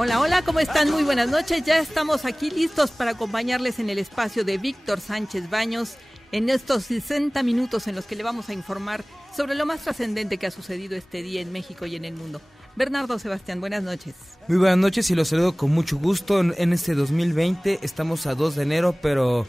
Hola, hola, ¿cómo están? Muy buenas noches. Ya estamos aquí listos para acompañarles en el espacio de Víctor Sánchez Baños en estos 60 minutos en los que le vamos a informar sobre lo más trascendente que ha sucedido este día en México y en el mundo. Bernardo Sebastián, buenas noches. Muy buenas noches y los saludo con mucho gusto en, este 2020. Estamos a 2 de enero, pero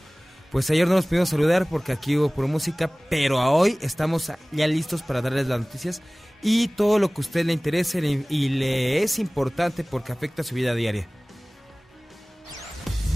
pues ayer no nos pudimos saludar porque aquí hubo pura música, pero a hoy estamos ya listos para darles las noticias y todo lo que a usted le interese y le es importante porque afecta a su vida diaria.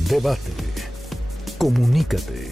Debate. Comunícate.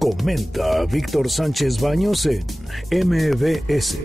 Comenta a Víctor Sánchez Baños en MBS,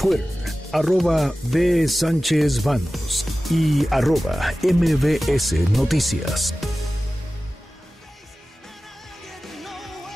Twitter, arroba B. Sánchez Baños y arroba MBS Noticias.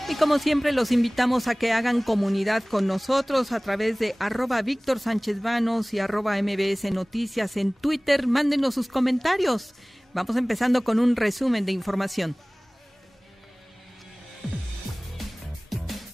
Y como siempre los invitamos a que hagan comunidad con nosotros a través de arroba Víctor Sánchez Vanos y arroba MBS Noticias en Twitter. Mándenos sus comentarios. Vamos empezando con un resumen de información.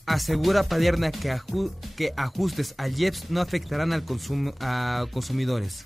Asegura Padierna que, que ajustes al IEPS no afectarán al consumo, a consumidores.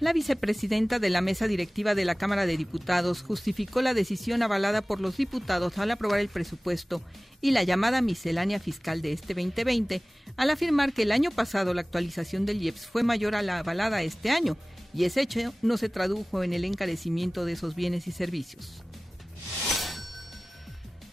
La vicepresidenta de la mesa directiva de la Cámara de Diputados justificó la decisión avalada por los diputados al aprobar el presupuesto y la llamada miscelánea fiscal de este 2020, al afirmar que el año pasado la actualización del IEPS fue mayor a la avalada este año, y ese hecho no se tradujo en el encarecimiento de esos bienes y servicios.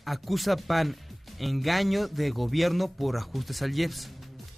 Acusa PAN engaño de gobierno por ajustes al IEPS.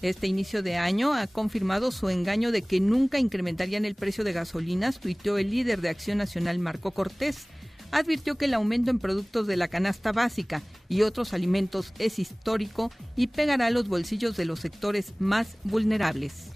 Este inicio de año ha confirmado su engaño de que nunca incrementarían el precio de gasolinas, tuiteó el líder de Acción Nacional Marco Cortés. Advirtió que el aumento en productos de la canasta básica y otros alimentos es histórico y pegará a los bolsillos de los sectores más vulnerables.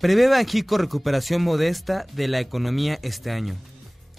Prevé Banjico recuperación modesta de la economía este año.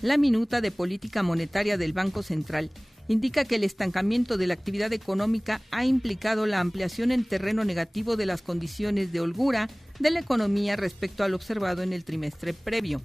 La minuta de política monetaria del Banco Central indica que el estancamiento de la actividad económica ha implicado la ampliación en terreno negativo de las condiciones de holgura de la economía respecto al observado en el trimestre previo.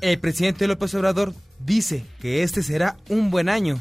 El presidente López Obrador dice que este será un buen año.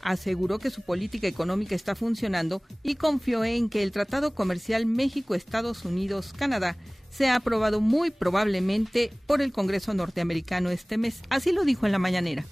Aseguró que su política económica está funcionando y confió en que el Tratado Comercial México-Estados Unidos-Canadá sea aprobado muy probablemente por el Congreso norteamericano este mes. Así lo dijo en la mañanera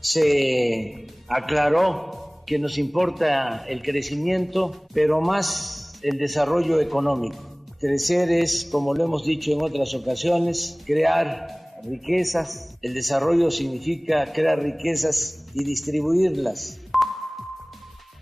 se aclaró que nos importa el crecimiento, pero más el desarrollo económico. Crecer es, como lo hemos dicho en otras ocasiones, crear riquezas. El desarrollo significa crear riquezas y distribuirlas.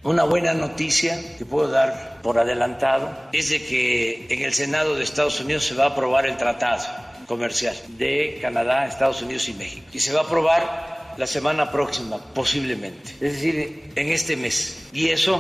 Una buena noticia que puedo dar por adelantado es de que en el Senado de Estados Unidos se va a aprobar el tratado comercial de Canadá, Estados Unidos y México. Y se va a aprobar la semana próxima, posiblemente, es decir, en este mes. Y eso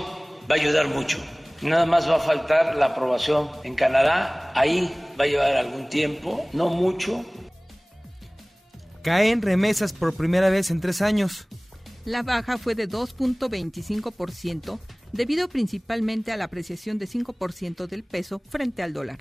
va a ayudar mucho. Nada más va a faltar la aprobación en Canadá, ahí va a llevar algún tiempo, no mucho. Caen remesas por primera vez en tres años. La baja fue de 2.25%, debido principalmente a la apreciación de 5% del peso frente al dólar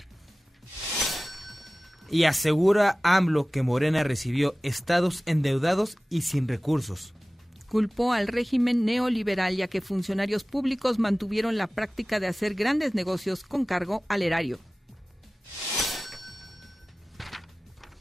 y asegura AMLO que Morena recibió estados endeudados y sin recursos. Culpó al régimen neoliberal ya que funcionarios públicos mantuvieron la práctica de hacer grandes negocios con cargo al erario.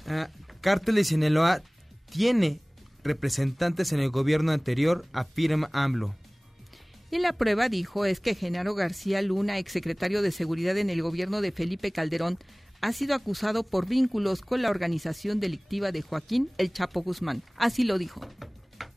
Ah, Cártel de Sinaloa tiene representantes en el gobierno anterior, afirma AMLO. Y la prueba, dijo, es que Genaro García Luna, exsecretario de Seguridad en el gobierno de Felipe Calderón, ha sido acusado por vínculos con la organización delictiva de Joaquín El Chapo Guzmán. Así lo dijo.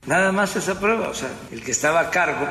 Nada más esa prueba, o sea, el que estaba a cargo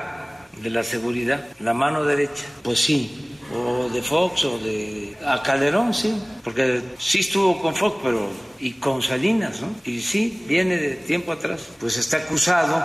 de la seguridad, la mano derecha, pues sí, o de Fox o de a Calderón, sí, porque sí estuvo con Fox, pero y con Salinas, ¿no? Y sí, viene de tiempo atrás, pues está acusado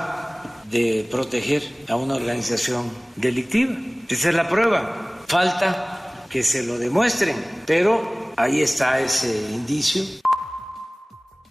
de proteger a una organización delictiva. Esa es la prueba. Falta que se lo demuestren, pero Ahí está ese indicio.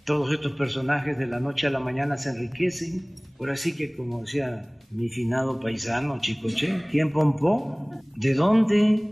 Todos estos personajes de la noche a la mañana se enriquecen. Por así que, como decía mi finado paisano Chicoche, ¿quién pompó? ¿De dónde?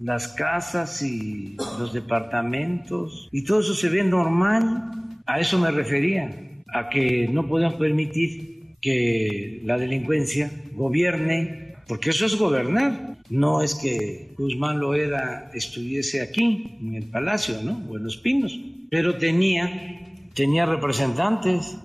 Las casas y los departamentos. Y todo eso se ve normal. A eso me refería, a que no podemos permitir que la delincuencia gobierne, porque eso es gobernar. No es que Guzmán Loera estuviese aquí, en el palacio, ¿no? O en los pinos, pero tenía, tenía representantes.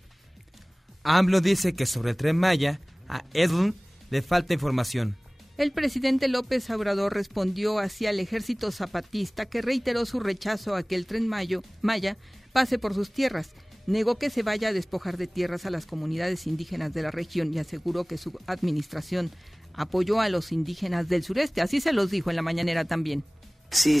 AMLO dice que sobre el tren Maya, a Edlund le falta información. El presidente López Obrador respondió hacia el ejército zapatista que reiteró su rechazo a que el tren Mayo, Maya pase por sus tierras. Negó que se vaya a despojar de tierras a las comunidades indígenas de la región y aseguró que su administración apoyó a los indígenas del sureste. Así se los dijo en la mañanera también. Si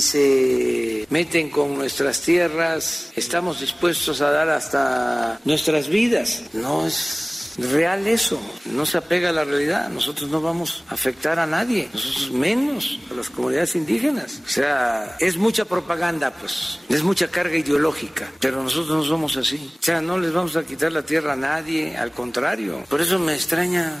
se meten con nuestras tierras, estamos dispuestos a dar hasta nuestras vidas. No es real eso, no se apega a la realidad. Nosotros no vamos a afectar a nadie, nosotros menos a las comunidades indígenas. O sea, es mucha propaganda, pues, es mucha carga ideológica, pero nosotros no somos así. O sea, no les vamos a quitar la tierra a nadie, al contrario. Por eso me extraña, o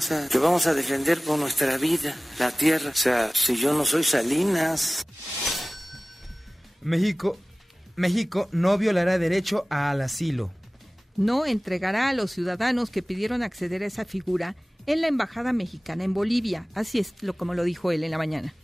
sea, que vamos a defender con nuestra vida la tierra. O sea, si yo no soy Salinas. México, México no violará derecho al asilo. No entregará a los ciudadanos que pidieron acceder a esa figura en la embajada mexicana en Bolivia. Así es lo como lo dijo él en la mañana.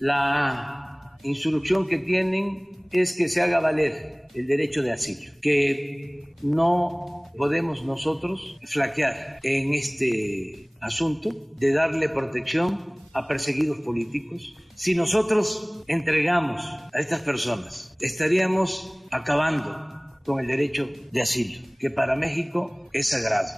La instrucción que tienen es que se haga valer el derecho de asilo, que no podemos nosotros flaquear en este asunto de darle protección a perseguidos políticos. Si nosotros entregamos a estas personas, estaríamos acabando con el derecho de asilo, que para México es sagrado.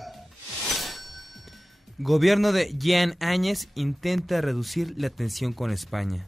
Gobierno de Jean Áñez intenta reducir la tensión con España.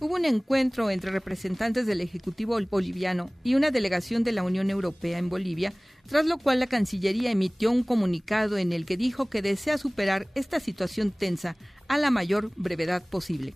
Hubo un encuentro entre representantes del Ejecutivo boliviano y una delegación de la Unión Europea en Bolivia, tras lo cual la Cancillería emitió un comunicado en el que dijo que desea superar esta situación tensa a la mayor brevedad posible.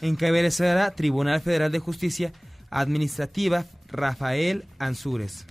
Encabezará Tribunal Federal de Justicia Administrativa Rafael Ansúrez.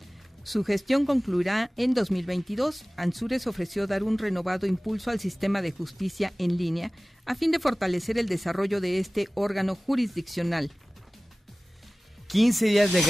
Su gestión concluirá en 2022. Ansúrez ofreció dar un renovado impulso al sistema de justicia en línea a fin de fortalecer el desarrollo de este órgano jurisdiccional. 15 días de,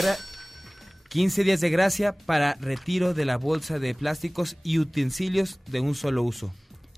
15 días de gracia para retiro de la bolsa de plásticos y utensilios de un solo uso.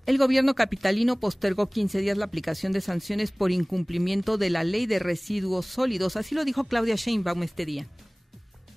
El gobierno capitalino postergó 15 días la aplicación de sanciones por incumplimiento de la ley de residuos sólidos. Así lo dijo Claudia Sheinbaum este día.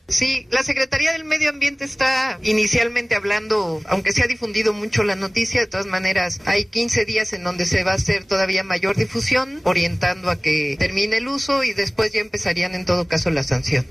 Sí, la Secretaría del Medio Ambiente está inicialmente hablando, aunque se ha difundido mucho la noticia, de todas maneras hay 15 días en donde se va a hacer todavía mayor difusión, orientando a que termine el uso y después ya empezarían en todo caso las sanciones.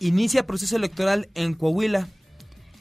Inicia proceso electoral en Coahuila.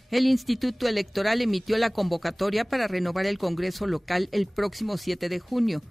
El Instituto Electoral emitió la convocatoria para renovar el Congreso local el próximo 7 de junio.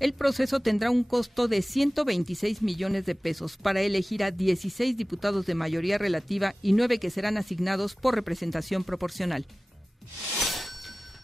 El proceso tendrá un costo de 126 millones de pesos para elegir a 16 diputados de mayoría relativa y 9 que serán asignados por representación proporcional.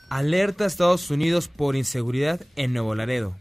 Alerta a Estados Unidos por inseguridad en Nuevo Laredo.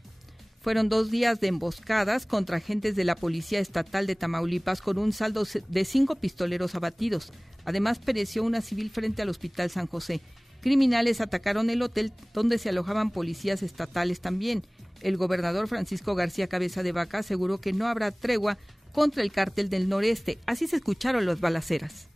Fueron dos días de emboscadas contra agentes de la Policía Estatal de Tamaulipas con un saldo de cinco pistoleros abatidos. Además, pereció una civil frente al Hospital San José. Criminales atacaron el hotel donde se alojaban policías estatales también. El gobernador Francisco García Cabeza de Vaca aseguró que no habrá tregua contra el cártel del noreste. Así se escucharon los balaceras.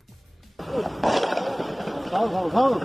Vamos, vamos, vamos.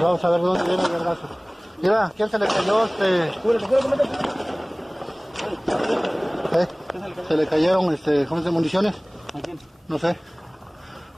vamos a ver dónde viene el vergazo. Mira, ¿quién se le cayó este? ¿Eh? Se le cayeron, este, ¿cómo se municiones? ¿A quién? No sé.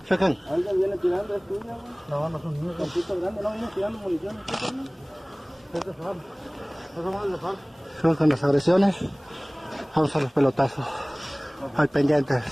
Chequen. ¿Alguien viene tirando? ¿Es tuyo? No, no son míos. Grande, no viene tirando municiones. ¿Qué son? Este es. Eso es de. Son con las agresiones. Vamos a los pelotazos. Al pendientes.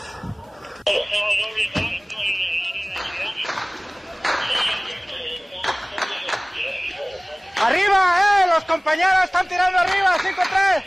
¡Arriba, eh! Los compañeros están tirando arriba, 5-3.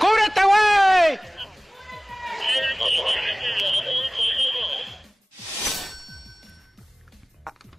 ¡Cúbrete, güey!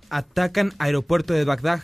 Atacan aeropuerto de Bagdad.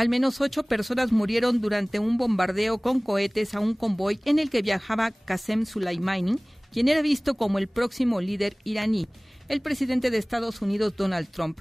Al menos ocho personas murieron durante un bombardeo con cohetes a un convoy en el que viajaba Qasem Soleimani, quien era visto como el próximo líder iraní. El presidente de Estados Unidos, Donald Trump,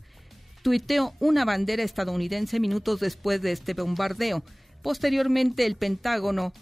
tuiteó una bandera estadounidense minutos después de este bombardeo. Posteriormente, el Pentágono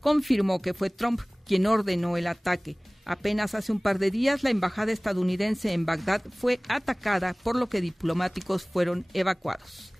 confirmó que fue Trump quien ordenó el ataque. Apenas hace un par de días, la embajada estadounidense en Bagdad fue atacada, por lo que diplomáticos fueron evacuados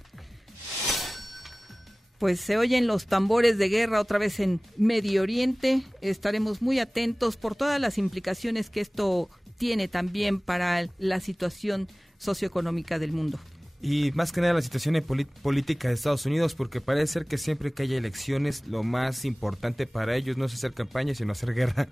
pues se oyen los tambores de guerra otra vez en Medio Oriente. Estaremos muy atentos por todas las implicaciones que esto tiene también para la situación socioeconómica del mundo. Y más que nada la situación política de Estados Unidos, porque parece ser que siempre que haya elecciones, lo más importante para ellos no es hacer campaña, sino hacer guerra.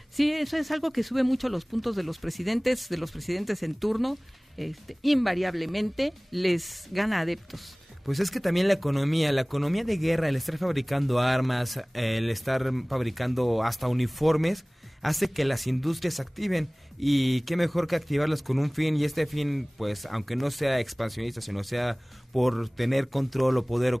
Sí, eso es algo que sube mucho los puntos de los presidentes, de los presidentes en turno. Este, invariablemente les gana adeptos. Pues es que también la economía, la economía de guerra, el estar fabricando armas, el estar fabricando hasta uniformes, hace que las industrias se activen. Y qué mejor que activarlas con un fin y este fin pues aunque no sea expansionista sino sea por tener control o poder o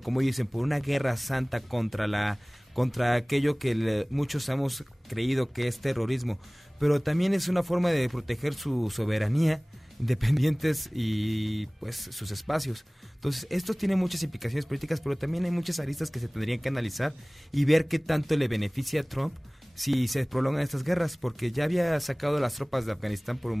como dicen por una guerra santa contra la contra aquello que muchos hemos creído que es terrorismo. Pero también es una forma de proteger su soberanía independientes y pues sus espacios entonces, esto tiene muchas implicaciones políticas, pero también hay muchas aristas que se tendrían que analizar y ver qué tanto le beneficia a Trump si se prolongan estas guerras, porque ya había sacado las tropas de Afganistán por un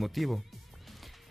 motivo.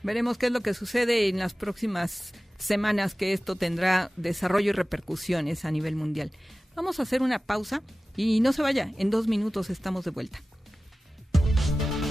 Veremos qué es lo que sucede en las próximas semanas, que esto tendrá desarrollo y repercusiones a nivel mundial. Vamos a hacer una pausa y no se vaya, en dos minutos estamos de vuelta.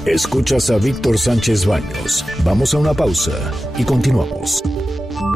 Escuchas a Víctor Sánchez Baños. Vamos a una pausa y continuamos.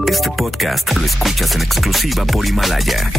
Este podcast lo escuchas en exclusiva por Himalaya.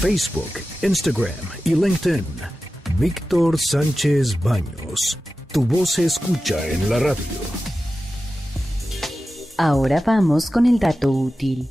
Facebook, Instagram y LinkedIn. Víctor Sánchez Baños. Tu voz se escucha en la radio. Ahora vamos con el dato útil.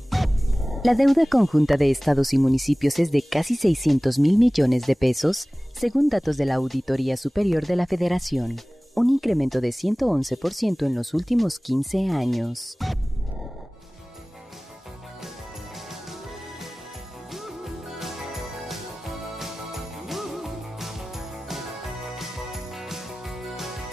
La deuda conjunta de estados y municipios es de casi 600 mil millones de pesos, según datos de la Auditoría Superior de la Federación, un incremento de 111% en los últimos 15 años.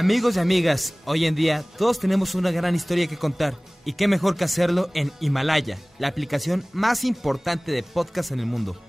Amigos y amigas, hoy en día todos tenemos una gran historia que contar y qué mejor que hacerlo en Himalaya, la aplicación más importante de podcast en el mundo.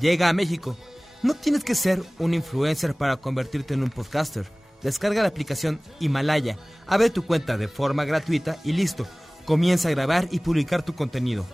Llega a México. No tienes que ser un influencer para convertirte en un podcaster. Descarga la aplicación Himalaya, abre tu cuenta de forma gratuita y listo. Comienza a grabar y publicar tu contenido.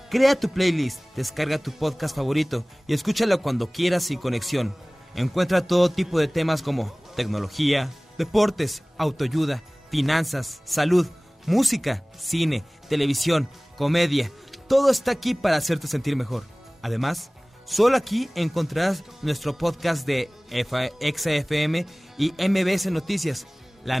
Crea tu playlist, descarga tu podcast favorito y escúchalo cuando quieras sin conexión. Encuentra todo tipo de temas como tecnología, deportes, autoayuda, finanzas, salud, música, cine, televisión, comedia. Todo está aquí para hacerte sentir mejor. Además, solo aquí encontrarás nuestro podcast de XFM y MBS Noticias, La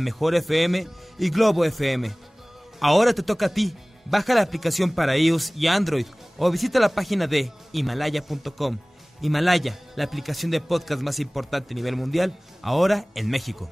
Mejor FM y Globo FM. Ahora te toca a ti. Baja la aplicación para iOS y Android o visita la página de himalaya.com. Himalaya, la aplicación de podcast más importante a nivel mundial, ahora en México.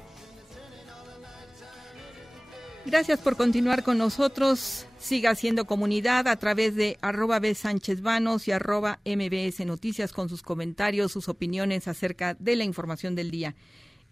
Gracias por continuar con nosotros. Siga haciendo comunidad a través de arroba B. Sánchez Vanos y arroba MBS Noticias con sus comentarios, sus opiniones acerca de la información del día.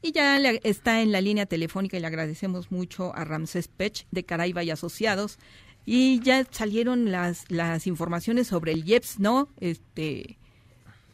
Y ya está en la línea telefónica y le agradecemos mucho a Ramsés Pech de Caraiba y Asociados. Y ya salieron las, las informaciones sobre el IEPS, ¿no? Este,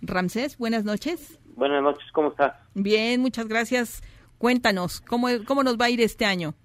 Ramsés, buenas noches. Buenas noches, ¿cómo estás? Bien, muchas gracias. Cuéntanos, ¿cómo, cómo nos va a ir este año?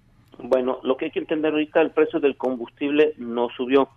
Bueno, lo que hay que entender ahorita, el precio del combustible no subió.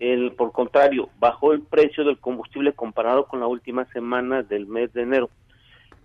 El, por contrario, bajó el precio del combustible comparado con la última semana del mes de enero.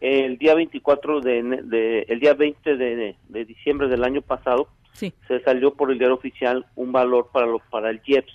El día 24 de, el día 20 de, diciembre del año pasado se salió por el diario oficial un valor para los para el IEPS.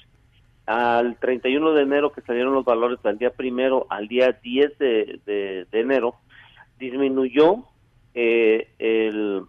Al 31 de enero que salieron los valores del día primero al día 10 de, enero disminuyó eh, el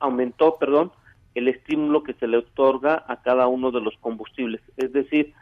aumentó, perdón, el estímulo que se le otorga a cada uno de los combustibles. Es decir,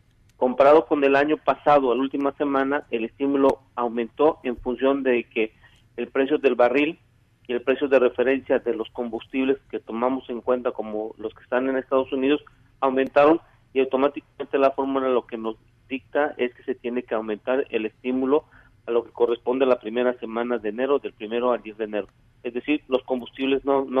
comparado con el año pasado, la última semana, el estímulo aumentó en función de que el precio del barril y el precio de referencia de los combustibles que tomamos en cuenta como los que están en Estados Unidos aumentaron y automáticamente la fórmula lo que nos dicta es que se tiene que aumentar el estímulo a lo que corresponde a la primera semana de enero, del primero al 10 de enero. Es decir, los combustibles no, no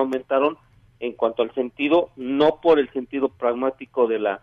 aumentaron en cuanto al sentido, no por el sentido pragmático de la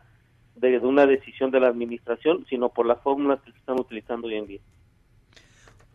de, una decisión de la administración, sino por las fórmulas que se están utilizando hoy en día.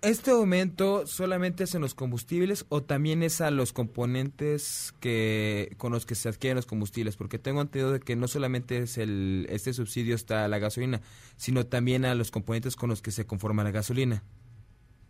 ¿Este aumento solamente es en los combustibles o también es a los componentes que con los que se adquieren los combustibles? Porque tengo entendido de que no solamente es el este subsidio está a la gasolina, sino también a los componentes con los que se conforma la gasolina.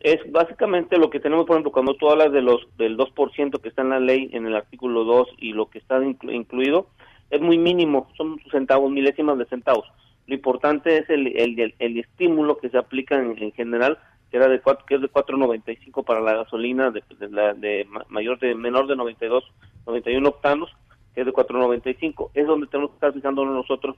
Es básicamente lo que tenemos, por ejemplo, cuando tú hablas de los del 2% que está en la ley en el artículo 2 y lo que está incluido, es muy mínimo, son centavos, milésimas de centavos. Lo importante es el, el, el, estímulo que se aplica en, general, que era de cuatro, que es de 4.95 para la gasolina de, la, de mayor de menor de 92, 91 octanos, que es de 4.95. Es donde tenemos que estar fijándonos nosotros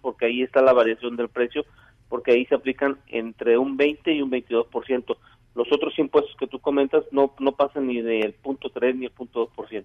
porque ahí está la variación del precio, porque ahí se aplican entre un 20 y un 22%. Los otros impuestos que tú comentas no, no pasan ni del punto 3 ni el punto 2%.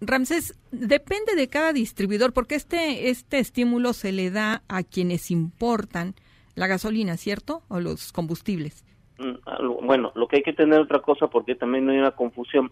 Ramsés, depende de cada distribuidor, porque este, este estímulo se le da a quienes importan la gasolina, ¿cierto? O los combustibles. Mm, bueno, lo que hay que tener otra cosa, porque también no hay una confusión.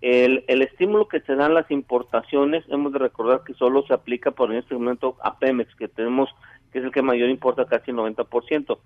El, el estímulo que se dan las importaciones, hemos de recordar que solo se aplica por en este momento a Pemex, que tenemos, que es el que mayor importa casi el 90%.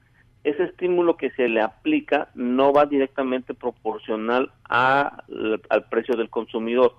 Ese estímulo que se le aplica no va directamente proporcional a, al precio del consumidor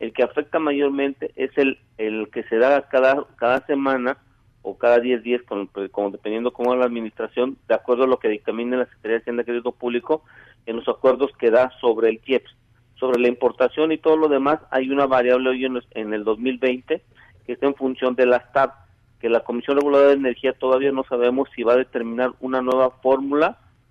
el que afecta mayormente es el, el que se da cada, cada semana o cada 10 días, como, como dependiendo cómo la administración, de acuerdo a lo que dictamine la Secretaría de Hacienda y Crédito Público, en los acuerdos que da sobre el IEPS. Sobre la importación y todo lo demás, hay una variable hoy en, en el 2020 que está en función de las TAP, que la Comisión Reguladora de Energía todavía no sabemos si va a determinar una nueva fórmula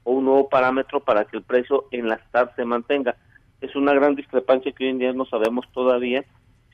o un nuevo parámetro para que el precio en las TAP se mantenga. Es una gran discrepancia que hoy en día no sabemos todavía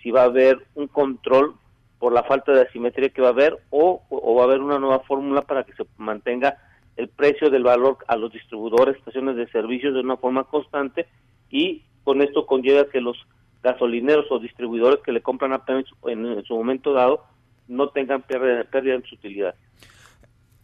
si va a haber un control por la falta de asimetría que va a haber o, va a haber una nueva fórmula para que se mantenga el precio del valor a los distribuidores, estaciones de servicios de una forma constante y con esto conlleva que los gasolineros o distribuidores que le compran a Pemex en, su momento dado no tengan pérdida, en su utilidad.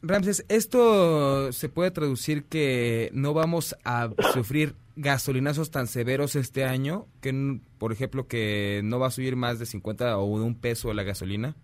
Ramses, ¿esto se puede traducir que no vamos a sufrir gasolinazos tan severos este año, que por ejemplo que no va a subir más de 50 o un peso la gasolina?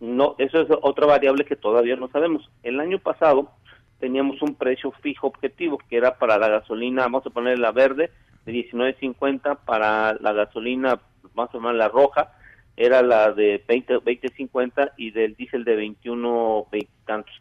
No, eso es otra variable que todavía no sabemos. El año pasado teníamos un precio fijo objetivo que era para la gasolina, vamos a poner la verde, de 19.50, para la gasolina, vamos a poner la roja, era la de 20, 20.50 y del diésel de 21, 20 tantos.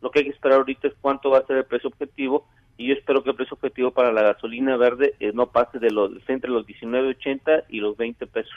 Lo que hay que esperar ahorita es cuánto va a ser el precio objetivo y yo espero que el precio objetivo para la gasolina verde eh, no pase de los entre los 19.80 y los 20 pesos.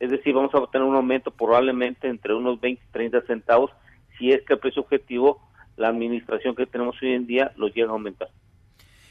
Es decir, vamos a tener un aumento probablemente entre unos 20 y 30 centavos si es que el precio objetivo, la administración que tenemos hoy en día, lo llega a aumentar.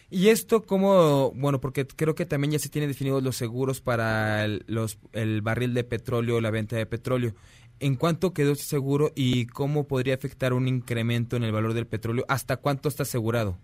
Y esto como, bueno, porque creo que también ya se tienen definidos los seguros para el, los, el barril de petróleo, la venta de petróleo. ¿En cuánto quedó ese seguro y cómo podría afectar un incremento en el valor del petróleo? ¿Hasta cuánto está asegurado?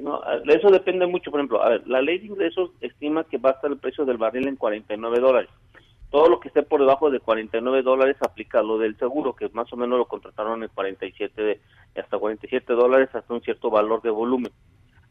No, eso depende mucho, por ejemplo, a ver, la ley de ingresos estima que va a estar el precio del barril en 49 dólares. Todo lo que esté por debajo de 49 dólares aplica lo del seguro, que más o menos lo contrataron en 47, hasta 47 dólares hasta un cierto valor de volumen.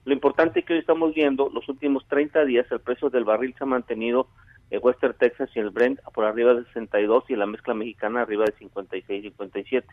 Lo importante que hoy estamos viendo, los últimos 30 días el precio del barril se ha mantenido en Western Texas y el Brent por arriba de 62 y la mezcla mexicana arriba de 56, 57.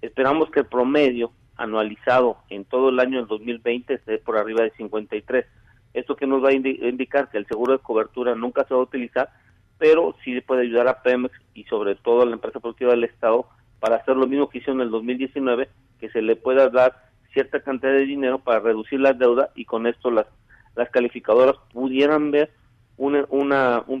Esperamos que el promedio anualizado en todo el año del 2020 esté por arriba de 53. Esto que nos va a indicar que el seguro de cobertura nunca se va a utilizar, pero sí puede ayudar a Pemex y sobre todo a la empresa productiva del Estado para hacer lo mismo que hizo en el 2019, que se le pueda dar cierta cantidad de dinero para reducir la deuda y con esto las, las calificadoras pudieran ver una, una, un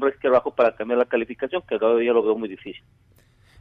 resquebrajo para cambiar la calificación, que todavía lo veo muy difícil.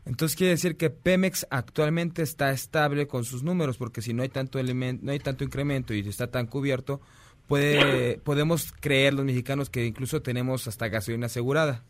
Entonces quiere decir que Pemex actualmente está estable con sus números, porque si no hay tanto elemento, no hay tanto incremento y está tan cubierto, puede, podemos creer los mexicanos que incluso tenemos hasta gasolina asegurada.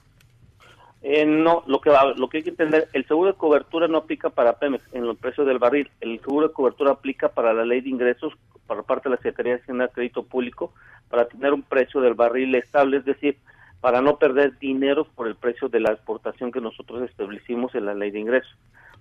Eh, no, lo que lo que hay que entender, el seguro de cobertura no aplica para Pemex en los precios del barril. El seguro de cobertura aplica para la ley de ingresos por parte de la Secretaría de Crédito Público para tener un precio del barril estable, es decir, para no perder dinero por el precio de la exportación que nosotros establecimos en la ley de ingresos.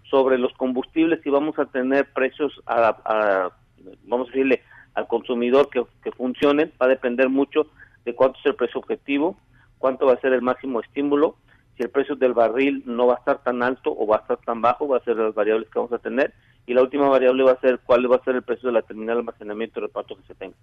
Sobre los combustibles, si vamos a tener precios a, vamos a decirle, al consumidor que, que funcionen, va a depender mucho de cuánto es el precio objetivo, cuánto va a ser el máximo estímulo, si el precio del barril no va a estar tan alto o va a estar tan bajo, va a ser las variables que vamos a tener, y la última variable va a ser cuál va a ser el precio de la terminal de almacenamiento y reparto que se tenga.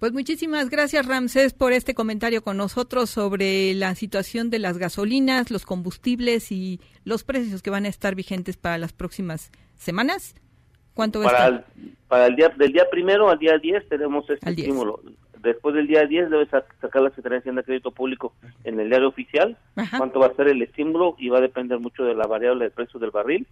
Pues muchísimas gracias Ramsés por este comentario con nosotros sobre la situación de las gasolinas, los combustibles y los precios que van a estar vigentes para las próximas semanas. ¿Cuánto va para a estar? El, para el día del día primero al día 10 tenemos este estímulo. Después del día 10 debe sacar la Secretaría de Hacienda de Crédito Público en el diario oficial cuánto va a ser el estímulo y va a depender mucho de la variable del precio del barril,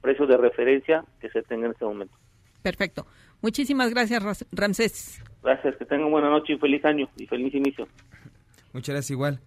precio de referencia que se tenga en este momento. Perfecto. Muchísimas gracias, Ramsés. Gracias, que tengan buena noche y feliz año y feliz inicio. Muchas gracias igual.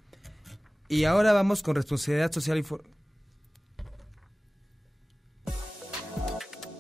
Y ahora vamos con responsabilidad social y...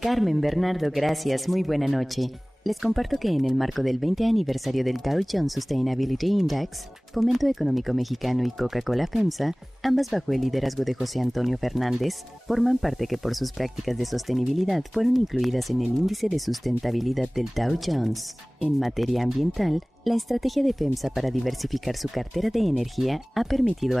Carmen Bernardo, gracias. Muy buena noche. Les comparto que en el marco del 20 aniversario del Dow Jones Sustainability Index, Fomento Económico Mexicano y Coca-Cola FEMSA, ambas bajo el liderazgo de José Antonio Fernández, forman parte que por sus prácticas de sostenibilidad fueron incluidas en el índice de sustentabilidad del Dow Jones. En materia ambiental, la estrategia de FEMSA para diversificar su cartera de energía ha permitido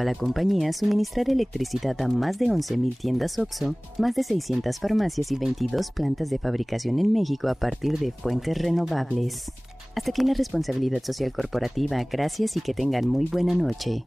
a la compañía suministrar electricidad a más de 11.000 tiendas OXO, más de 600 farmacias y 22 plantas de fabricación en México a partir de fuentes renovables. Hasta aquí la responsabilidad social corporativa. Gracias y que tengan muy buena noche.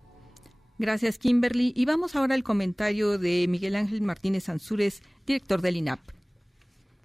Gracias, Kimberly. Y vamos ahora al comentario de Miguel Ángel Martínez Ansúrez, director del INAP.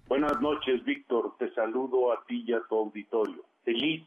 Buenas noches, Víctor. Te saludo a ti y a tu auditorio. Feliz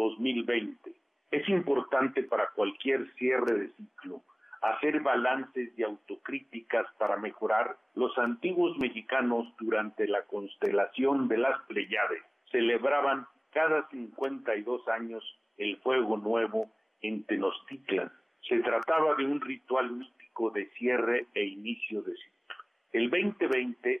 2020. Es importante para cualquier cierre de ciclo hacer balances y autocríticas para mejorar. Los antiguos mexicanos durante la constelación de las Pleiades celebraban cada 52 años el fuego nuevo en Tenochtitlan. Se trataba de un ritual místico de cierre e inicio de ciclo. El 2020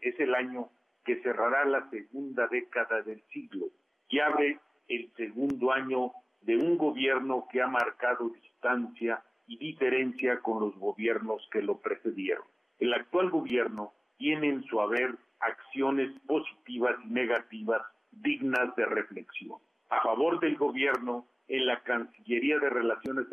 es el año que cerrará la segunda década del siglo y abre el segundo año de un gobierno que ha marcado distancia y diferencia con los gobiernos que lo precedieron. El actual gobierno tiene en su haber acciones positivas y negativas dignas de reflexión. A favor del gobierno, en la Cancillería de Relaciones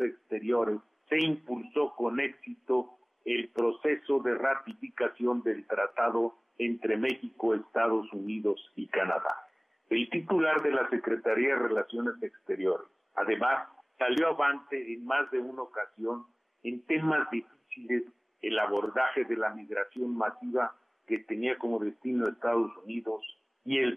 Exteriores se impulsó con éxito el proceso de ratificación del tratado entre México, Estados Unidos y Canadá. El titular de la Secretaría de Relaciones Exteriores, además, salió avante en más de una ocasión en temas difíciles el abordaje de la migración masiva que tenía como destino Estados Unidos y el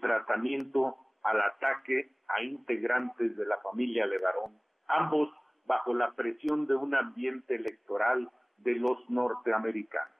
tratamiento al ataque a integrantes de la familia Levarón, ambos bajo la presión de un ambiente electoral de los norteamericanos.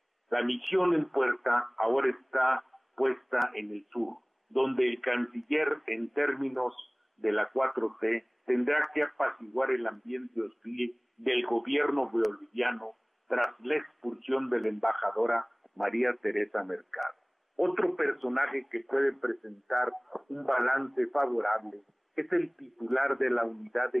La misión en puerta ahora está puesta en el sur, donde el canciller, en términos de la 4T, tendrá que apaciguar el ambiente hostil del gobierno boliviano tras la expulsión de la embajadora María Teresa Mercado. Otro personaje que puede presentar un balance favorable es el titular de la Unidad de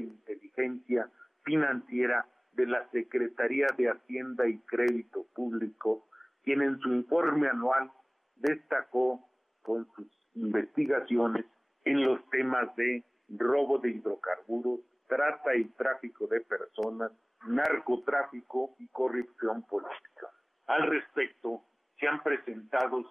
Inteligencia Financiera de la Secretaría de Hacienda y Crédito Público, quien en su informe anual destacó con sus investigaciones en los temas de robo de hidrocarburos, trata y tráfico de personas, narcotráfico y corrupción política. Al respecto, se han presentado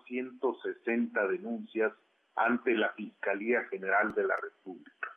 160 denuncias ante la Fiscalía General de la República.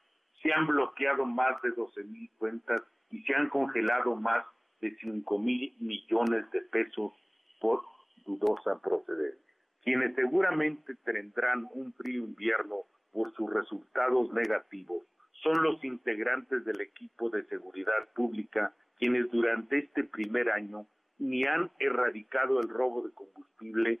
Se han bloqueado más de 12 mil cuentas y se han congelado más de 5 mil millones de pesos por dudosa procedencia. Quienes seguramente tendrán un frío invierno por sus resultados negativos son los integrantes del equipo de seguridad pública quienes durante este primer año ni han erradicado el robo de combustible,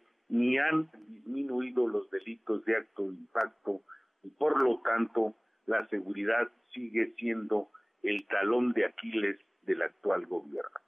ni han disminuido los delitos de acto de impacto y por lo tanto la seguridad sigue siendo el talón de Aquiles del actual gobierno.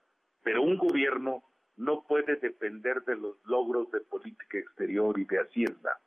Pero un gobierno no puede depender de los logros de política exterior y de hacienda.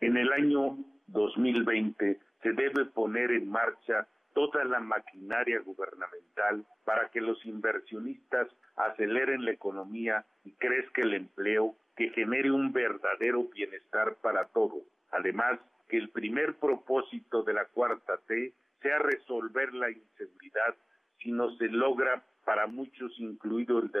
En el año 2020 se debe poner en marcha toda la maquinaria gubernamental para que los inversionistas aceleren la economía y crezca el empleo que genere un verdadero bienestar para todos. Además, que el primer propósito de la cuarta T sea resolver la inseguridad. Si no se logra, para muchos, incluido el de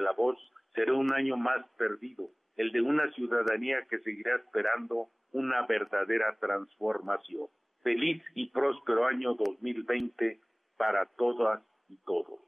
la voz, será un año más perdido, el de una ciudadanía que seguirá esperando una verdadera transformación. Feliz y próspero año 2020 para todas y todos.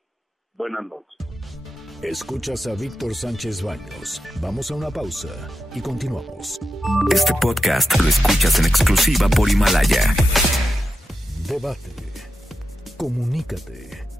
Buenas noches. Escuchas a Víctor Sánchez Baños. Vamos a una pausa y continuamos. Este podcast lo escuchas en exclusiva por Himalaya. Debate. Comunícate.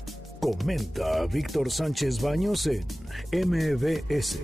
Comenta Víctor Sánchez Baños en MBS,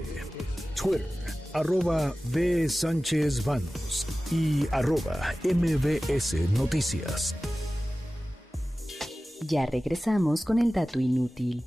Twitter, arroba B. Sánchez Baños y arroba MBS Noticias. Ya regresamos con el dato inútil.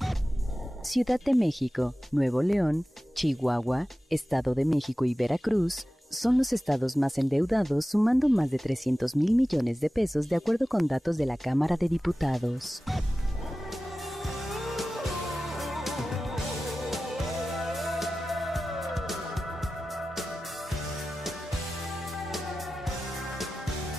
Ciudad de México, Nuevo León, Chihuahua, Estado de México y Veracruz son los estados más endeudados, sumando más de 300 mil millones de pesos de acuerdo con datos de la Cámara de Diputados.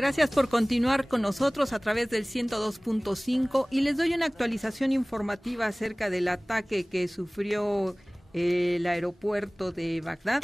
Gracias por continuar con nosotros a través del 102.5 y les doy una actualización informativa acerca del ataque que sufrió eh, el aeropuerto de Bagdad,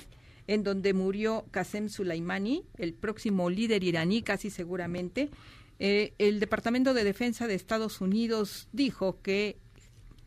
en donde murió Qasem Soleimani, el próximo líder iraní, casi seguramente. Eh, el Departamento de Defensa de Estados Unidos dijo que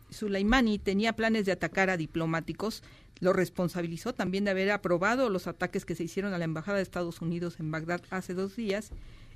Soleimani tenía planes de atacar a diplomáticos. Lo responsabilizó también de haber aprobado los ataques que se hicieron a la Embajada de Estados Unidos en Bagdad hace dos días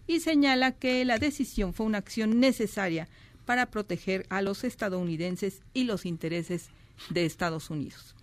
y señala que la decisión fue una acción necesaria para proteger a los estadounidenses y los intereses de Estados Unidos.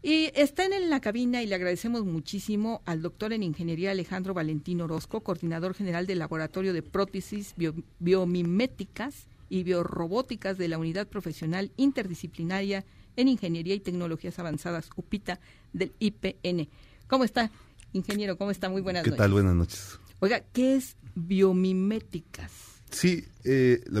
Y está en la cabina y le agradecemos muchísimo al doctor en ingeniería Alejandro Valentino Orozco, coordinador general del Laboratorio de Prótesis Biomiméticas y Biorrobóticas de la Unidad Profesional Interdisciplinaria en Ingeniería y Tecnologías Avanzadas, UPITA, del IPN. ¿Cómo está, ingeniero? ¿Cómo está? Muy buenas noches. ¿Qué tal? Buenas noches. Oiga, ¿qué es biomiméticas? Sí, eh, la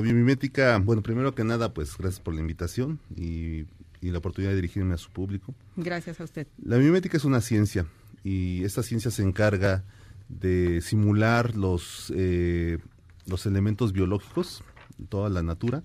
biomimética, bueno, primero que nada, pues gracias por la invitación y, la oportunidad de dirigirme a su público. Gracias a usted. La biomimética es una ciencia y esta ciencia se encarga de simular los, eh, los elementos biológicos, toda la natura,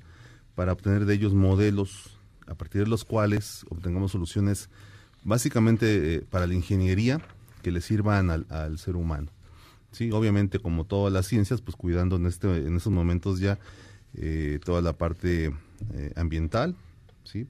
para obtener de ellos modelos a partir de los cuales obtengamos soluciones básicamente eh, para la ingeniería que le sirvan al ser humano. Sí, obviamente como todas las ciencias, pues cuidando en este en estos momentos ya eh, toda la parte eh, ambiental, sí.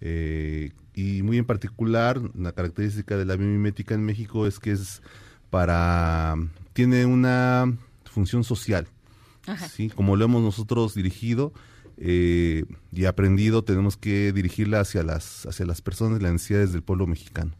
Eh, y muy en particular, la característica de la biomimética en México es que es para tiene una función social, sí. Como lo hemos nosotros dirigido y aprendido, tenemos que dirigirla hacia las hacia las personas, las necesidades del pueblo mexicano.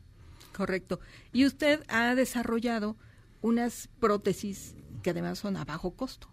Correcto. Y usted ha desarrollado unas prótesis que además son a bajo costo.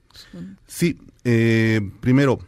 Sí, eh, primero,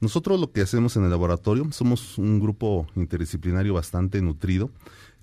nosotros lo que hacemos en el laboratorio, somos un grupo interdisciplinario bastante nutrido.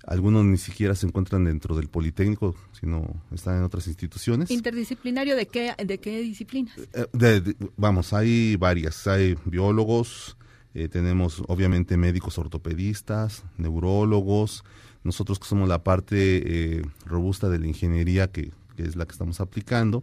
Algunos ni siquiera se encuentran dentro del Politécnico, sino están en otras instituciones. ¿Interdisciplinario de qué, de qué disciplinas? Eh, vamos, hay varias. Hay biólogos, eh, tenemos obviamente médicos ortopedistas, neurólogos, nosotros que somos la parte robusta de la ingeniería que que es la que estamos aplicando.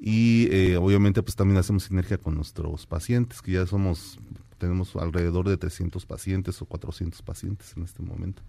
Y eh, obviamente pues también hacemos sinergia con nuestros pacientes, que ya somos, tenemos alrededor de 300 pacientes o 400 pacientes en este momento.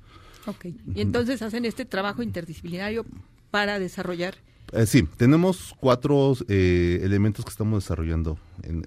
Ok, y entonces hacen este trabajo interdisciplinario para desarrollar. Eh, sí, tenemos cuatro eh, elementos que estamos desarrollando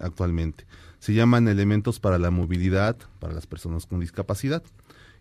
actualmente. Se llaman elementos para la movilidad para las personas con discapacidad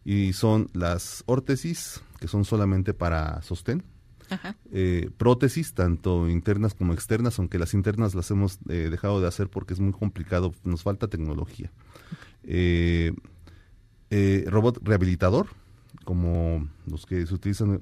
y son las órtesis, que son solamente para sostén, eh, prótesis, tanto internas como externas, aunque las internas las hemos eh, dejado de hacer porque es muy complicado, nos falta tecnología. Eh, robot rehabilitador, como los que se utilizan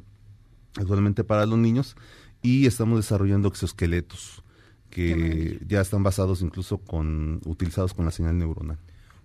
actualmente para los niños, y estamos desarrollando exoesqueletos que ya están basados incluso con utilizados con la señal neuronal.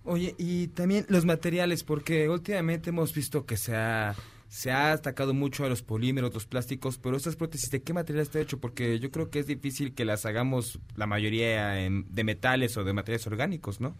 Oye, y también los materiales, porque últimamente hemos visto que se ha, se ha atacado mucho a los polímeros, los plásticos, pero estas prótesis, ¿de qué material está hecho? Porque yo creo que es difícil que las hagamos la mayoría de metales o de materiales orgánicos, ¿no?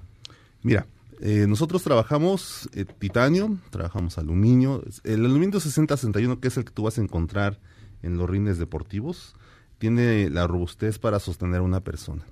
Mira, eh, nosotros trabajamos eh, titanio, trabajamos aluminio. El aluminio 6061, que es el que tú vas a encontrar en los rines deportivos, tiene la robustez para sostener a una persona.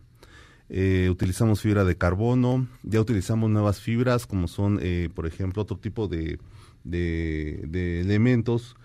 Eh, utilizamos fibra de carbono, ya utilizamos nuevas fibras como son, por ejemplo, otro tipo de, de, elementos,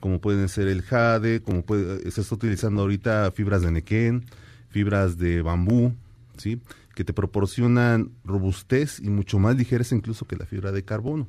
como pueden ser el jade, como puede, se está utilizando ahorita fibras de nequén, fibras de bambú, ¿sí? que te proporcionan robustez y mucho más ligeras incluso que la fibra de carbono.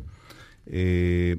Eh,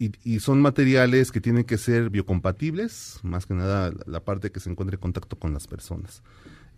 y, son materiales que tienen que ser biocompatibles, más que nada la parte que se encuentre en contacto con las personas.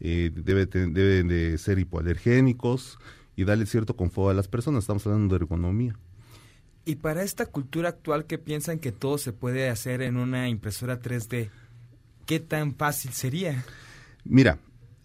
Eh, debe, deben de ser hipoalergénicos y darle cierto confort a las personas. Estamos hablando de ergonomía. Y para esta cultura actual que piensan que todo se puede hacer en una impresora 3D, ¿qué tan fácil sería? Mira,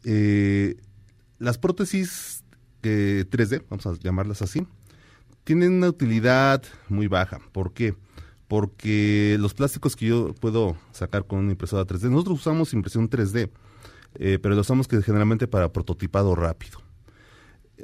eh, las prótesis 3D, vamos a llamarlas así, tienen una utilidad muy baja. ¿Por qué? Porque los plásticos que yo puedo sacar con una impresora 3D, nosotros usamos impresión 3D, eh, pero lo usamos que generalmente para prototipado rápido.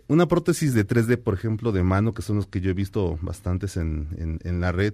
Una prótesis de 3D, por ejemplo, de mano, que son los que yo he visto bastantes en, en, la red,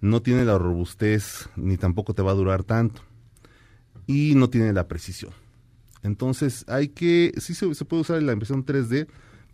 no tiene la robustez ni tampoco te va a durar tanto. Y no tiene la precisión. Entonces, hay que, sí se, puede usar la impresión 3D,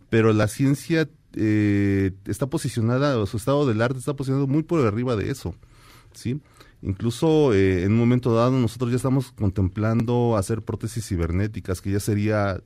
pero la ciencia eh, está posicionada, su estado del arte está posicionado muy por arriba de eso, ¿sí? Incluso eh, en un momento dado nosotros ya estamos contemplando hacer prótesis cibernéticas, que ya sería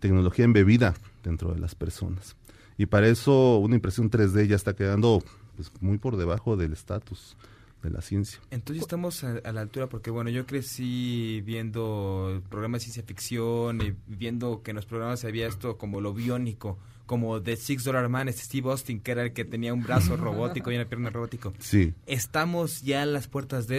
tecnología embebida dentro de las personas. Y para eso una impresión 3D ya está quedando pues, muy por debajo del estatus de la ciencia. Entonces estamos a, la altura porque bueno, yo crecí viendo programas de ciencia ficción y viendo que en los programas había esto como lo biónico, como The Six Dollar Man, este Steve Austin, que era el que tenía un brazo robótico y una pierna robótico. Sí. ¿Estamos ya en las puertas de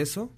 eso?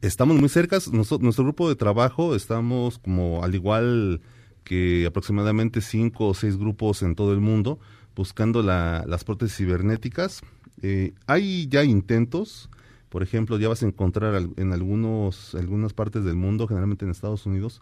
Estamos muy cerca. Nuestro, nuestro grupo de trabajo estamos como al igual que aproximadamente cinco o seis grupos en todo el mundo buscando las prótesis cibernéticas. Eh, hay ya intentos, por ejemplo, ya vas a encontrar en algunos, algunas partes del mundo, generalmente en Estados Unidos,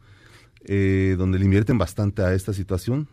eh, donde le invierten bastante a esta situación.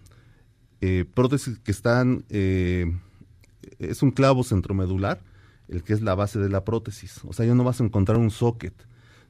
Eh, prótesis que están, es un clavo centromedular, el que es la base de la prótesis. O sea, ya no vas a encontrar un socket,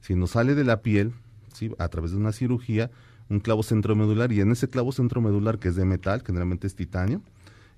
sino sale de la piel, ¿sí? a través de una cirugía, un clavo centromedular, y en ese clavo centromedular, que es de metal, generalmente es titanio,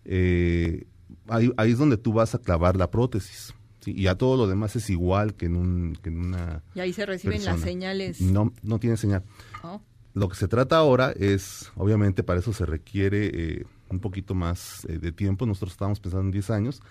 eh, ahí, es donde tú vas a clavar la prótesis. Y a todo lo demás es igual que en, un, que en una. Y ahí se reciben las señales. No, no tiene señal. Oh. Lo que se trata ahora es, obviamente para eso se requiere eh, un poquito más eh, de tiempo, nosotros estamos pensando en 10 años,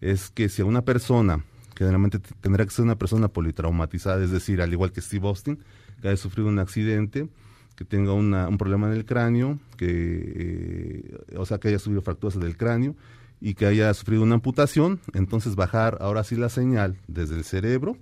es que si a una persona, generalmente tendrá que ser una persona politraumatizada, es decir, al igual que Steve Austin, que haya sufrido un accidente, que tenga un problema en el cráneo, que, eh, o sea, que haya sufrido fracturas del cráneo y que haya sufrido una amputación, entonces bajar ahora sí la señal desde el cerebro,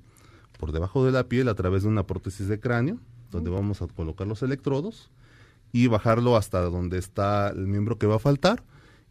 por debajo de la piel, a través de una prótesis de cráneo, donde vamos a colocar los electrodos y bajarlo hasta donde está el miembro que va a faltar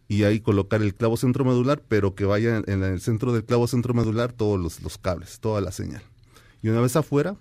y ahí colocar el clavo centromedular, pero que vaya en el centro del clavo centromedular todos los, cables, toda la señal. Y una vez afuera,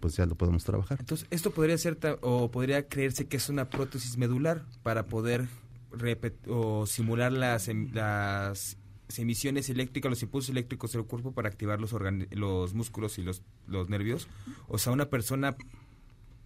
pues ya lo podemos trabajar. Entonces, esto podría ser o podría creerse que es una prótesis medular para poder o simular las, em, las emisiones eléctricas, los impulsos eléctricos del cuerpo para activar los, los músculos y los, los nervios. O sea, una persona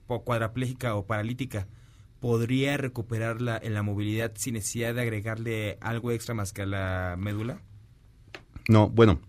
cuadraplégica o paralítica podría recuperar la, en la movilidad sin necesidad de agregarle algo extra más que a la médula? No, bueno,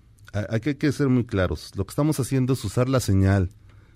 hay que, ser muy claros. Lo que estamos haciendo es usar la señal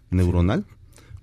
neuronal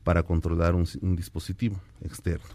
para controlar un, dispositivo externo.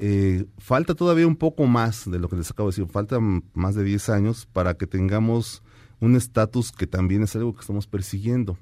Eh, falta todavía un poco más de lo que les acabo de decir, falta más de 10 años para que tengamos un estatus que también es algo que estamos persiguiendo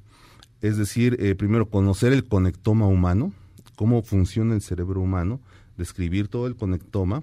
es decir, eh, primero conocer el conectoma humano, cómo funciona el cerebro humano, describir todo el conectoma,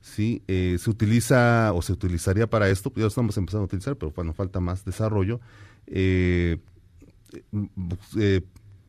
¿sí? Eh, se utiliza o se utilizaría para esto, ya lo estamos empezando a utilizar, pero bueno, falta más desarrollo,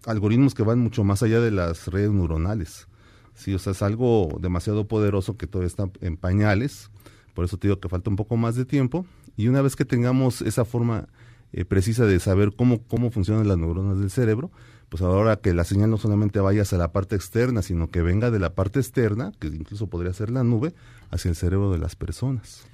algoritmos que van mucho más allá de las redes neuronales, Sí, o sea, es algo demasiado poderoso que todavía está en pañales. Por eso te digo que falta un poco más de tiempo. Y una vez que tengamos esa forma eh, precisa de saber cómo, cómo funcionan las neuronas del cerebro, pues ahora que la señal no solamente vaya hacia la parte externa, sino que venga de la parte externa, que incluso podría ser la nube, hacia el cerebro de las personas.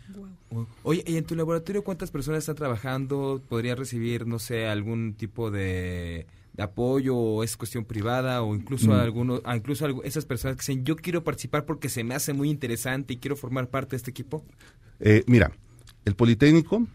Oye, ¿y en tu laboratorio cuántas personas están trabajando? ¿Podrían recibir, no sé, algún tipo de, apoyo o es cuestión privada o incluso mm. algunos, ah, incluso esas personas que dicen yo quiero participar porque se me hace muy interesante y quiero formar parte de este equipo? Eh, mira, el Politécnico,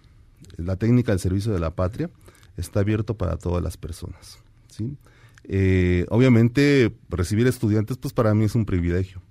la técnica del servicio de la patria, está abierto para todas las personas. ¿sí? Eh, obviamente, recibir estudiantes, pues para mí es un privilegio.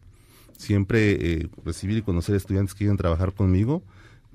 Siempre eh, recibir y conocer estudiantes que quieren trabajar conmigo,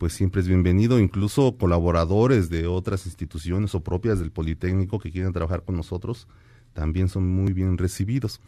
pues siempre es bienvenido. Incluso colaboradores de otras instituciones o propias del Politécnico que quieren trabajar con nosotros, también son muy bien recibidos.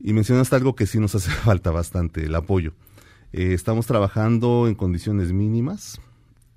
Y mencionaste algo que sí nos hace falta bastante, el apoyo. Eh, estamos trabajando en condiciones mínimas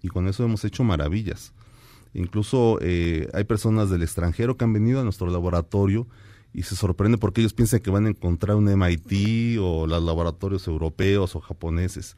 y con eso hemos hecho maravillas. Incluso eh, hay personas del extranjero que han venido a nuestro laboratorio y se sorprende porque ellos piensan que van a encontrar un MIT o los laboratorios europeos o japoneses.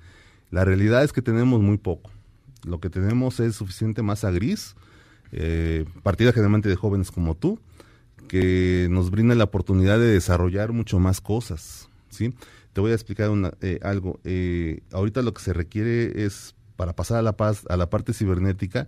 La realidad es que tenemos muy poco. Lo que tenemos es suficiente masa gris, eh, partida generalmente de jóvenes como tú, que nos brinda la oportunidad de desarrollar mucho más cosas. ¿sí? Te voy a explicar eh, algo. Eh, ahorita lo que se requiere es, para pasar a la, paz, a la parte cibernética,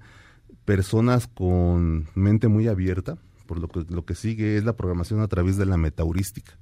personas con mente muy abierta, por lo que lo que sigue es la programación a través de la metaheurística.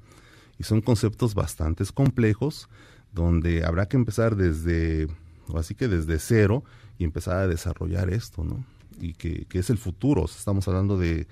Y son conceptos bastante complejos donde habrá que empezar desde, así que desde cero y empezar a desarrollar esto, ¿no? Y que, que es el futuro. Estamos hablando de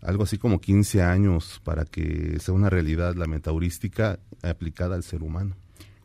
algo así como 15 años para que sea una realidad la metaheurística aplicada al ser humano.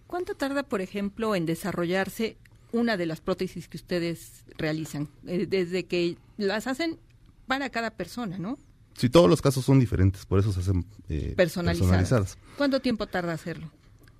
¿Cuánto tarda, por ejemplo, en desarrollarse una de las prótesis que ustedes realizan, eh, desde que las hacen para cada persona, ¿no? Sí, todos los casos son diferentes, por eso se hacen eh, personalizadas. ¿Cuánto tiempo tarda hacerlo?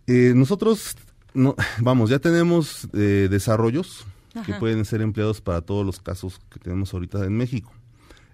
Eh, nosotros, no, vamos, ya tenemos desarrollos que pueden ser empleados para todos los casos que tenemos ahorita en México.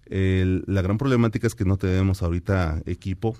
la gran problemática es que no tenemos ahorita equipo.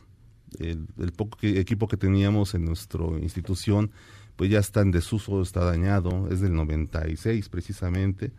El, el poco equipo que teníamos en nuestra institución pues ya está en desuso, está dañado, es del 96 precisamente.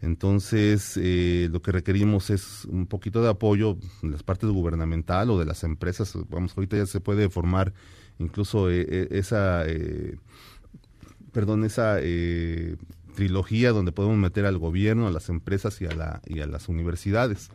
Entonces, eh, lo que requerimos es un poquito de apoyo de las partes gubernamental o de las empresas. Vamos, ahorita ya se puede formar incluso eh, eh, esa, perdón, esa trilogía donde podemos meter al gobierno, a las empresas y a, la, y a las universidades.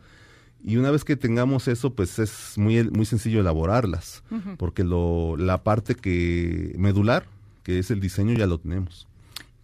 Y una vez que tengamos eso, pues es muy, muy sencillo elaborarlas, porque lo, la parte que medular, que es el diseño, ya lo tenemos.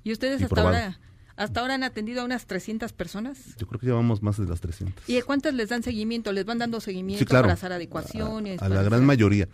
¿Y ustedes hasta ahora, hasta ahora han atendido a unas 300 personas? Yo creo que llevamos más de las 300. ¿Y a cuántas les dan seguimiento? ¿Les van dando seguimiento para hacer adecuaciones? A, la gran mayoría.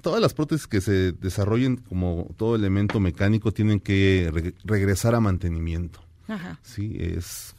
todas las prótesis que se desarrollen como todo elemento mecánico tienen que regresar a mantenimiento. Ajá. Sí, es,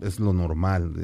es lo normal.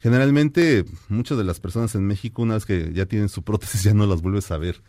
generalmente, muchas de las personas en México, una vez que ya tienen su prótesis, ya no las vuelves a ver.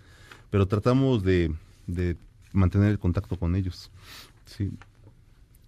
Pero tratamos de, de mantener el contacto con ellos. Sí.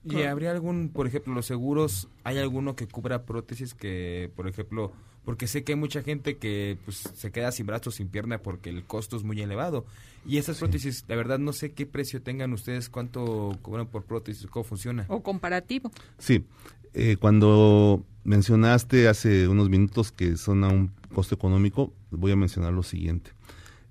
¿Y habría algún, por ejemplo, los seguros, hay alguno que cubra prótesis que, por ejemplo, porque sé que hay mucha gente que pues, se queda sin brazos, sin pierna porque el costo es muy elevado. Y esas prótesis, la verdad no sé qué precio tengan ustedes, cuánto cobran por prótesis, cómo funciona. O comparativo. Sí, eh, cuando mencionaste hace unos minutos que son a un costo económico, voy a mencionar lo siguiente.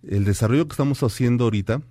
El desarrollo que estamos haciendo ahorita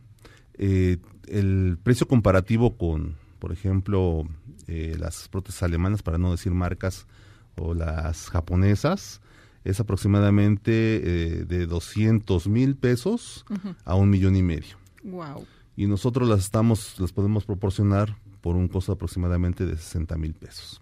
eh, el precio comparativo con, por ejemplo, eh, las prótesis alemanas, para no decir marcas, o las japonesas, es aproximadamente eh, de 200 mil pesos a un millón y medio. Wow. Y nosotros las estamos, las podemos proporcionar por un costo aproximadamente de 60 mil pesos.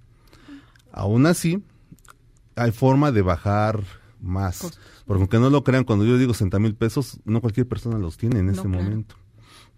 Aún así, hay forma de bajar más. Porque aunque no lo crean, cuando yo digo 60 mil pesos, no cualquier persona los tiene en este momento.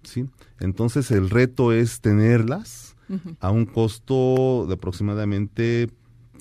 ¿Sí? Entonces el reto es tenerlas a un costo de aproximadamente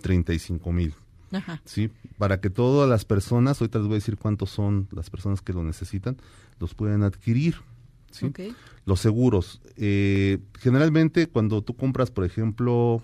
35 mil. ¿sí? Para que todas las personas, ahorita les voy a decir cuántos son las personas que lo necesitan, los puedan adquirir. ¿sí? Los seguros. Eh, generalmente cuando tú compras, por ejemplo,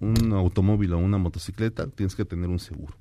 un automóvil o una motocicleta, tienes que tener un seguro.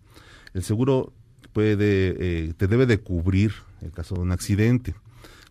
El seguro puede, eh, te debe de cubrir el caso de un accidente.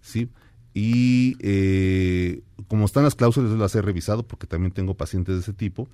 ¿sí? Y eh, como están las cláusulas, las he revisado porque también tengo pacientes de ese tipo,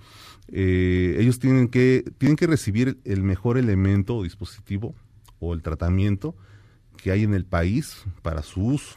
eh, ellos tienen que, tienen que recibir el mejor elemento o dispositivo o el tratamiento que hay en el país para su uso.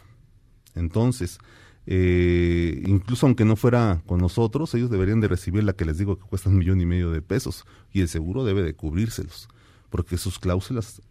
Entonces, eh, incluso aunque no fuera con nosotros, ellos deberían de recibir la que les digo que cuesta un millón y medio de pesos y el seguro debe de cubrírselos, porque sus cláusulas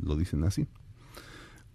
lo dicen así.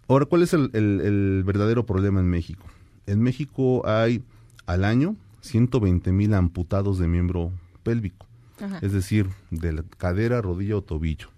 Ahora, ¿cuál es el, el verdadero problema en México? En México hay al año 120 mil amputados de miembro pélvico, Ajá. es decir, de la cadera, rodilla o tobillo.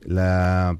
La,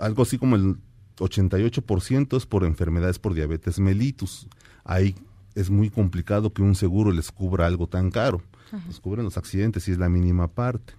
algo así como el 88% es por enfermedades por diabetes mellitus. Ahí es muy complicado que un seguro les cubra algo tan caro. Ajá. Les cubren los accidentes y es la mínima parte.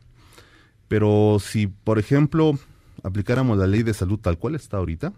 Pero si, por ejemplo, aplicáramos la ley de salud tal cual está ahorita,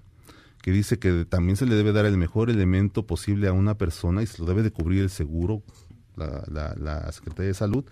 que dice que también se le debe dar el mejor elemento posible a una persona y se lo debe de cubrir el seguro, la, la, la Secretaría de Salud,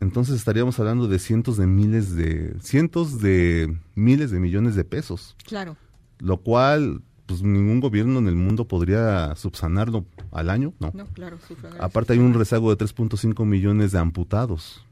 entonces estaríamos hablando de cientos de miles de, cientos de miles de millones de pesos, Claro. lo cual pues ningún gobierno en el mundo podría subsanarlo al año, ¿no? No, claro. Aparte hay un rezago de 3.5 millones de amputados.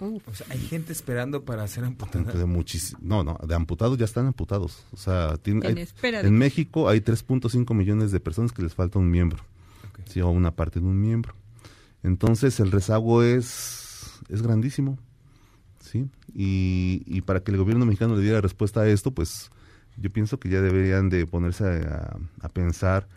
O sea, hay gente esperando para ser amputada. De muchis- no, no, de amputados ya están amputados. O sea, tiene- En hay- espera de en México hay 3.5 millones de personas que les falta un miembro. Sí, o una parte de un miembro. Entonces el rezago es, es grandísimo. ¿sí? Y, y para que el gobierno mexicano le diera respuesta a esto, pues yo pienso que ya deberían de ponerse a, a pensar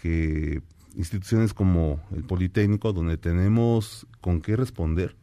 que instituciones como el Politécnico, donde tenemos con qué responder,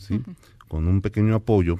¿sí? Con un pequeño apoyo,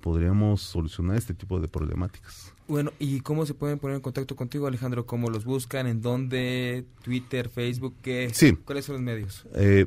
podríamos solucionar este tipo de problemáticas. Bueno, ¿y cómo se pueden poner en contacto contigo, Alejandro? ¿Cómo los buscan? ¿En dónde? ¿Twitter? ¿Facebook? ¿Qué? Sí. ¿Cuáles son los medios? Eh,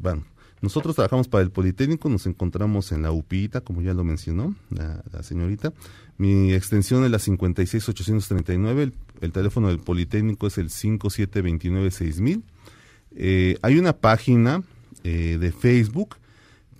bueno, nosotros trabajamos para el Politécnico, nos encontramos en la UPITA, como ya lo mencionó la, la señorita. Mi extensión es la 56839, el, el teléfono del Politécnico es el 57296000. Eh, hay una página eh, de Facebook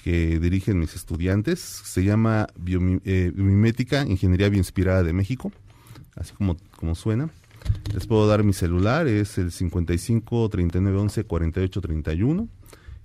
que dirigen mis estudiantes, se llama eh, Biomimética Ingeniería Bioinspirada de México, así como, como suena. Les puedo dar mi celular, es el 55 39 11 48 31.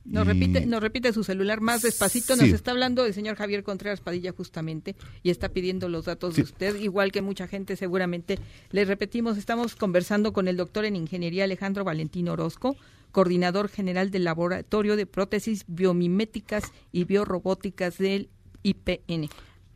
Nos Y- repite, nos repite su celular más despacito. Sí. Nos está hablando el señor Javier Contreras Padilla justamente y está pidiendo los datos de usted, igual que mucha gente seguramente. Le repetimos, estamos conversando con el doctor en ingeniería Alejandro Valentín Orozco, coordinador general del Laboratorio de Prótesis Biomiméticas y Biorrobóticas del IPN.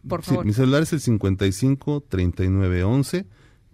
Por Sí, favor. mi celular es el 55 39 11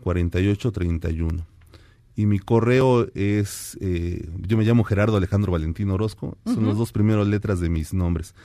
48 31. Y mi correo es, eh, yo me llamo Gerardo Alejandro Valentín Orozco, son las dos primeras letras de mis nombres.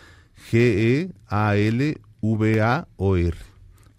G-E-A-L-V-A-O-R,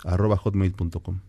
arroba hotmail.com.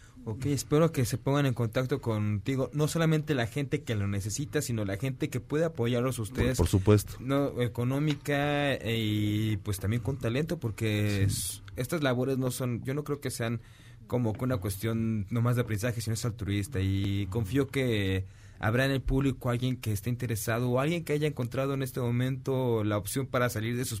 Ok, espero que se pongan en contacto contigo, no solamente la gente que lo necesita, sino la gente que puede apoyarlos ustedes. Por supuesto. No, económica eh, y pues también con talento, porque es- estas labores no son, yo no creo que sean como una cuestión nomás de aprendizaje, sino es altruista y confío que habrá en el público alguien que esté interesado o alguien que haya encontrado en este momento la opción para salir de sus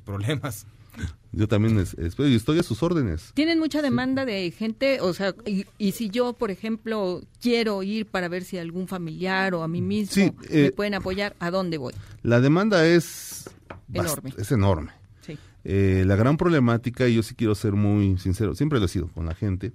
problemas. Yo también es- espero y estoy a sus órdenes. Tienen mucha demanda de gente, o sea, y, y si yo, por ejemplo, quiero ir para ver si algún familiar o a mí mismo Sí, me eh, pueden apoyar, ¿a dónde voy? La demanda es Enorme. Es enorme. Sí. Eh, la gran problemática, y yo sí quiero ser muy sincero, siempre lo he sido con la gente,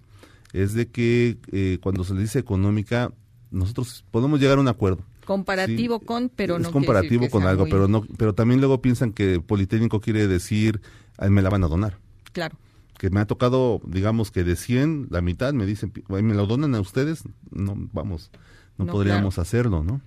es de que eh, cuando se le dice económica, nosotros podemos llegar a un acuerdo. Comparativo con, pero es no comparativo con algo, muy- pero no, pero también luego piensan que Politécnico quiere decir, "Ay, me la van a donar. Claro. Que me ha tocado, digamos que de 100, la mitad me dicen, "Ay, ¿me lo donan a ustedes? No, vamos, no, No, podríamos hacerlo, ¿no?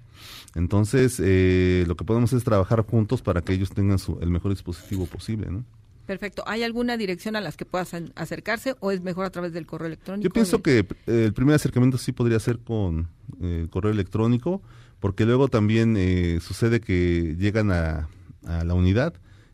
Entonces, eh, lo que podemos es trabajar juntos para que ellos tengan su, el mejor dispositivo posible, ¿no? Perfecto. ¿Hay alguna dirección a las que puedan acercarse o es mejor a través del correo electrónico? Yo pienso que eh, el primer acercamiento sí podría ser con eh, el correo electrónico, porque luego también eh, sucede que llegan a, a la unidad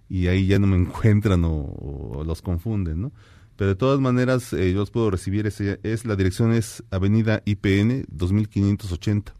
y ahí ya no me encuentran o, o los confunden, ¿no? Pero de todas maneras eh, yo los puedo recibir, ese, es la dirección es Avenida IPN 2580,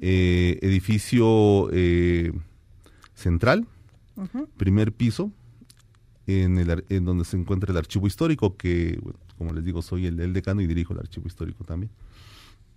eh, edificio eh, central, primer piso, en, el, en donde se encuentra el archivo histórico, que, bueno, como les digo, soy el, el decano y dirijo el archivo histórico también.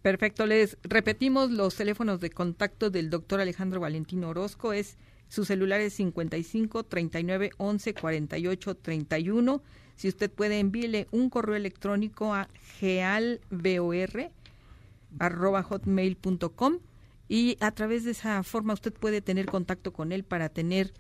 Perfecto, les repetimos los teléfonos de contacto del doctor Alejandro Valentino Orozco. Es, su celular es 55 39 11 48 31. Si usted puede, envíele un correo electrónico a gealbor.hotmail.com y a través de esa forma usted puede tener contacto con él para tener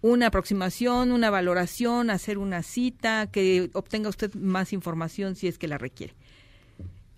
una aproximación, una valoración, hacer una cita, que obtenga usted más información si es que la requiere.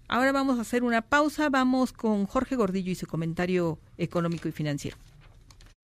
Ahora vamos a hacer una pausa, vamos con Jorge Gordillo y su comentario económico y financiero.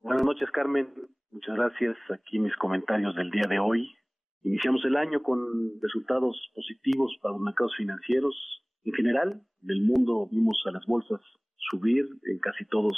Buenas noches, Carmen. Muchas gracias. Aquí mis comentarios del día de hoy. Iniciamos el año con resultados positivos para los mercados financieros. En general, del mundo vimos a las bolsas subir en casi todos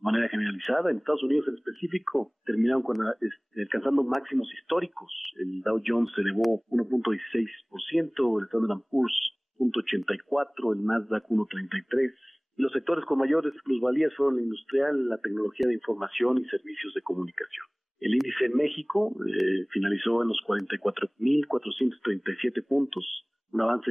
de manera generalizada. En Estados Unidos en específico terminaron con, este, alcanzando máximos históricos. El Dow Jones se elevó 1.16%, el Standard Poor's 0.84%, el Nasdaq 1.33%. Los sectores con mayores plusvalías fueron la industrial, la tecnología de información y servicios de comunicación. El índice en México eh, finalizó en los 44.437 puntos, un avance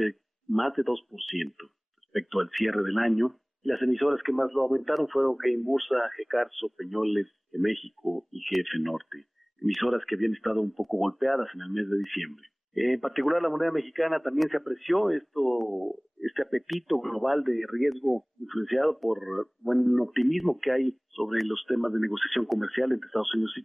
de más de 2% respecto al cierre del año. Las emisoras que más lo aumentaron fueron Bursa, G-Carso, Peñoles, de México y GF Norte, emisoras que habían estado un poco golpeadas en el mes de diciembre. En particular, la moneda mexicana también se apreció esto, este apetito global de riesgo influenciado por buen optimismo que hay sobre los temas de negociación comercial entre Estados Unidos y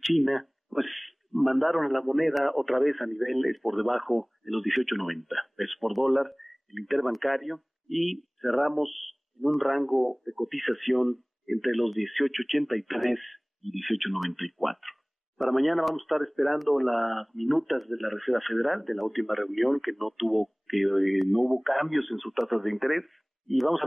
China, pues mandaron a la moneda otra vez a niveles por debajo de los 18.90 pesos por dólar, el interbancario, y cerramos en un rango de cotización entre los 18.83 y 18.94. Para mañana vamos a estar esperando las minutas de la Reserva Federal de la última reunión que no tuvo que eh, no hubo cambios en sus tasas de interés y vamos a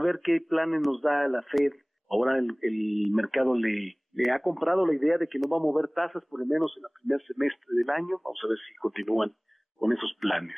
ver qué planes nos da la Fed. Ahora el, el mercado le, le ha comprado la idea de que no va a mover tasas por lo menos en el primer semestre del año. Vamos a ver si continúan con esos planes.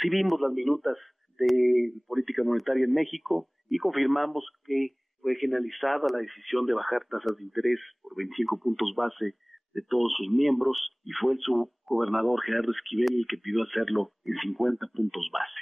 Sí vimos las minutas de política monetaria en México y confirmamos que fue generalizada la decisión de bajar tasas de interés por 25 puntos base de todos sus miembros y fue el subgobernador Gerardo Esquivel el que pidió hacerlo en 50 puntos base.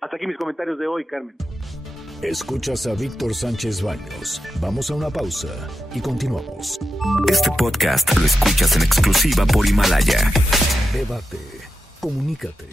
Hasta aquí mis comentarios de hoy, Carmen. Escuchas a Víctor Sánchez Baños. Vamos a una pausa y continuamos. Este podcast lo escuchas en exclusiva por Himalaya. Debate. Comunícate.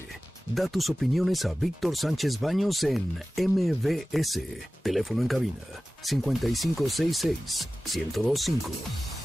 Da tus opiniones a Víctor Sánchez Baños en MBS. Teléfono en cabina 5566 1025.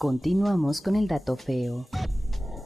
Continuamos con el dato feo.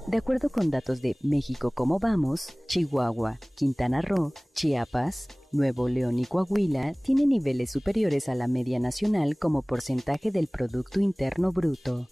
De acuerdo con datos de México Cómo Vamos, Chihuahua, Quintana Roo, Chiapas, Nuevo León y Coahuila tienen niveles superiores a la media nacional como porcentaje del Producto Interno Bruto.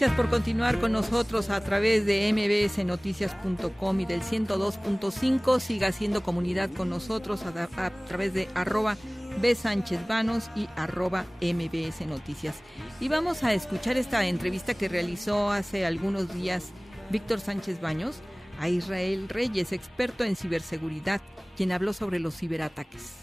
Gracias por continuar con nosotros a través de mbsnoticias.com y del 102.5. Siga haciendo comunidad con nosotros a, través de arroba B. Sánchez Vanos y arroba MBS Noticias. Y vamos a escuchar esta entrevista que realizó hace algunos días Víctor Sánchez Baños a Israel Reyes, experto en ciberseguridad, quien habló sobre los ciberataques.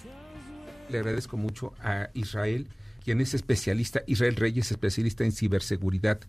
Le agradezco mucho a Israel quien es especialista, Israel Reyes, especialista en ciberseguridad.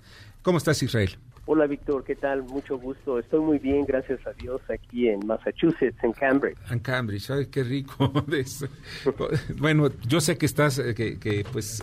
¿Cómo estás, Israel? Hola, Víctor, ¿qué tal? Mucho gusto. Estoy muy bien, gracias a Dios, aquí en Massachusetts, en Cambridge. En Cambridge, ay, qué rico. bueno, yo sé que estás, eh, que, que pues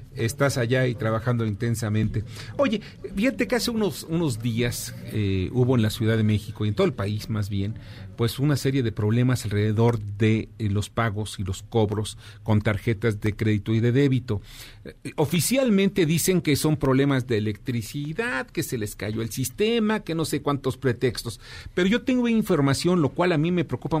estás allá y trabajando intensamente. Oye, fíjate que hace unos, unos días eh, hubo en la Ciudad de México y en todo el país más bien, pues una serie de problemas alrededor de eh, los pagos y los cobros con tarjetas de crédito y de débito. Eh, oficialmente dicen que son problemas de electricidad, que se les cayó el sistema, que no sé cuántos pretextos. Pero yo tengo información, lo cual a mí me preocupa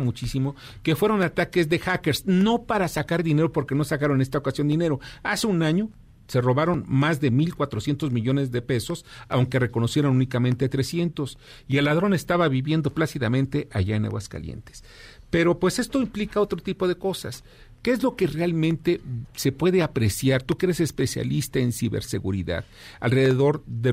muchísimo, que fueron ataques de hackers, no para sacar dinero porque no sacaron en esta ocasión dinero. Hace un año se robaron más de 1.400 millones de pesos, aunque reconocieron únicamente 300, y el ladrón estaba viviendo plácidamente allá en Aguascalientes. Pero pues esto implica otro tipo de cosas. ¿Qué es lo que realmente se puede apreciar, tú que eres especialista en ciberseguridad, alrededor de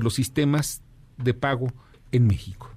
los sistemas de pago en México?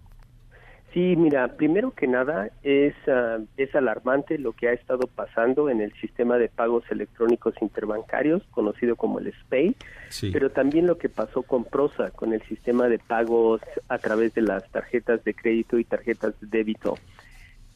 Sí, mira, primero que nada es, ah, es alarmante lo que ha estado pasando en el sistema de pagos electrónicos interbancarios, conocido como el SPAY, pero también lo que pasó con Prosa, con el sistema de pagos a través de las tarjetas de crédito y tarjetas de débito.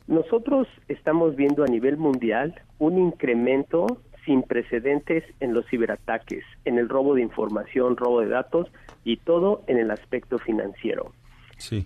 Nosotros estamos viendo a nivel mundial un incremento sin precedentes en los ciberataques, en el robo de información, robo de datos y todo en el aspecto financiero.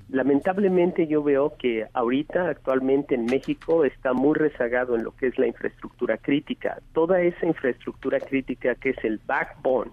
Lamentablemente yo veo que ahorita, actualmente en México, está muy rezagado en lo que es la infraestructura crítica. Toda esa infraestructura crítica que es el backbone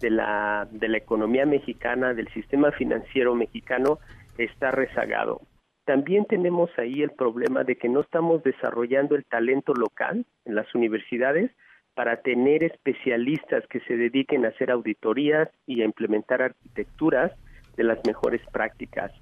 de la, de la economía mexicana, del sistema financiero mexicano, está rezagado. También tenemos ahí el problema de que no estamos desarrollando el talento local en las universidades para tener especialistas que se dediquen a hacer auditorías y a implementar arquitecturas de las mejores prácticas.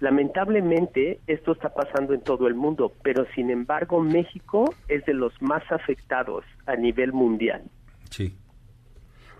Lamentablemente, esto está pasando en todo el mundo, pero sin embargo México es de los más afectados a nivel mundial. Sí.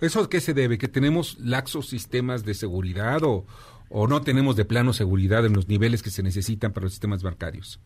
¿Eso a qué se debe? ¿Que tenemos laxos sistemas de seguridad o, o no tenemos de plano seguridad en los niveles que se necesitan para los sistemas bancarios?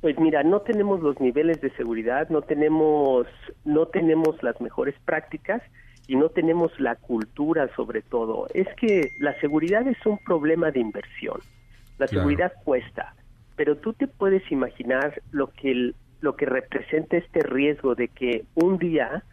Pues mira, no tenemos los niveles de seguridad, no tenemos, no tenemos las mejores prácticas y no tenemos la cultura sobre todo. Es que la seguridad es un problema de inversión. La seguridad cuesta, pero tú te puedes imaginar lo que lo que representa este riesgo de que un día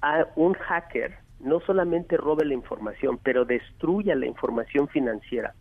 a un hacker no solamente robe la información, pero destruya la información financiera.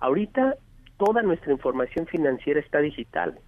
Ahorita toda nuestra información financiera está digital.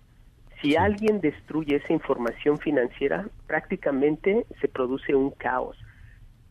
Si alguien destruye esa información financiera, prácticamente se produce un caos.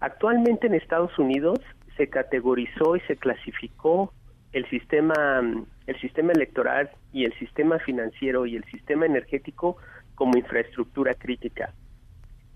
Actualmente en Estados Unidos se categorizó y se clasificó el sistema el sistema electoral y el sistema financiero y el sistema energético como infraestructura crítica.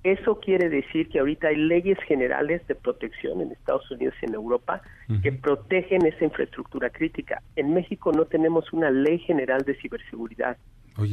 Eso quiere decir que ahorita hay leyes generales de protección en Estados Unidos y en Europa que protegen esa infraestructura crítica. En México no tenemos una ley general de ciberseguridad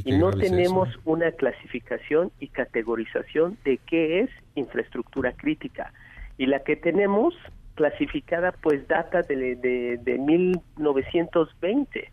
y no tenemos una clasificación y categorización de qué es infraestructura crítica y la que tenemos clasificada pues data de, de, 1920.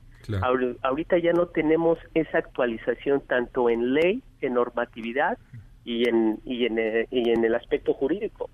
ahorita ya no tenemos esa actualización tanto en ley, en normatividad y en, y en, eh, y en el aspecto jurídico.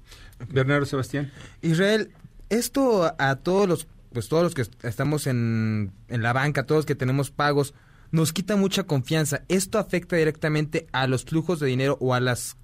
Bernardo Sebastián. Israel, esto a todos los pues todos los que estamos en, en la banca, todos los que tenemos pagos, nos quita mucha confianza. ¿Esto afecta directamente a los flujos de dinero o a las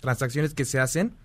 transacciones que se hacen?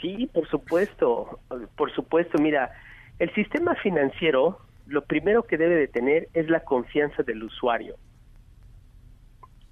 Sí, por supuesto, por supuesto. Mira, el sistema financiero lo primero que debe de tener es la confianza del usuario.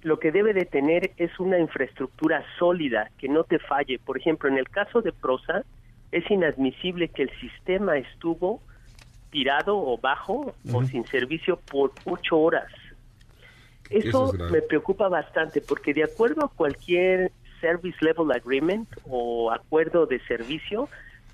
Lo que debe de tener es una infraestructura sólida que no te falle. Por ejemplo, en el caso de Prosa, es inadmisible que el sistema estuvo tirado o bajo o sin servicio por ocho horas. Eso me preocupa bastante porque de acuerdo a cualquier Service Level Agreement o acuerdo de servicio,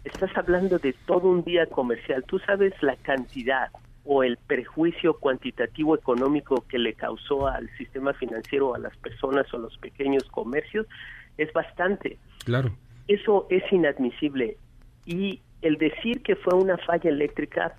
estás hablando de todo un día comercial. Tú sabes la cantidad o el perjuicio cuantitativo económico que le causó al sistema financiero, a las personas o a los pequeños comercios, es bastante. Claro. Eso es inadmisible. Y el decir que fue una falla eléctrica,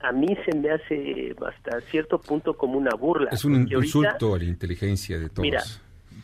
a mí se me hace hasta cierto punto como una burla. Es un insulto a la inteligencia de todos. Mira,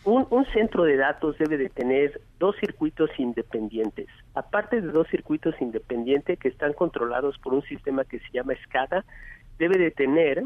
un, centro de datos debe de tener dos circuitos independientes, aparte de dos circuitos independientes que están controlados por un sistema que se llama SCADA, debe de tener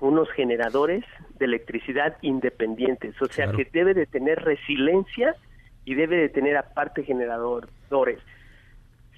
unos generadores de electricidad independientes, o sea que debe de tener resiliencia y debe de tener aparte generadores.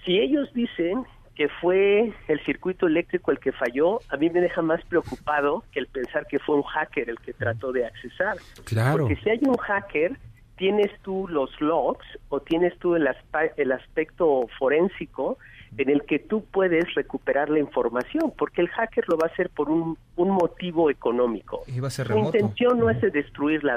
Si ellos dicen que fue el circuito eléctrico el que falló, a mí me deja más preocupado que el pensar que fue un hacker el que trató de accesar. Claro. Porque si hay un hacker, tienes tú los logs o tienes tú el, el aspecto forénsico en el que tú puedes recuperar la información, porque el hacker lo va a hacer por un, un motivo económico. Va a ser su intención no es de destruir la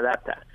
data,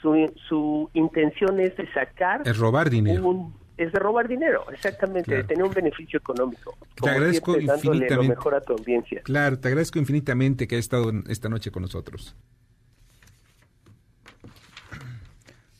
su, su intención es de sacar... Es robar dinero. Un, es de robar dinero, exactamente, de tener un beneficio económico. Te agradezco infinitamente. Lo mejor a tu audiencia. Claro, te agradezco infinitamente que hayas estado esta noche con nosotros.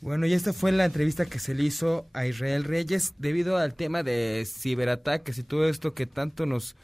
Bueno, y esta fue la entrevista que se le hizo a Israel Reyes debido al tema de ciberataques y todo esto que tanto nos,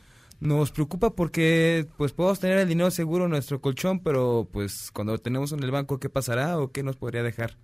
Nos preocupa porque pues podemos tener el dinero seguro en nuestro colchón, pero pues cuando lo tenemos en el banco, ¿qué pasará o qué nos podría dejar?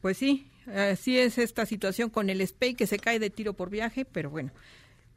Pues sí, así es esta situación con el SPEI que se cae de tiro por viaje, pero bueno.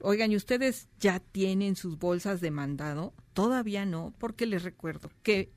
Oigan, ¿y ustedes ya tienen sus bolsas de mandado? Todavía no, porque les recuerdo que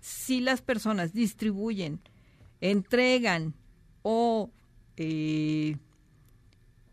si las personas distribuyen, entregan o eh,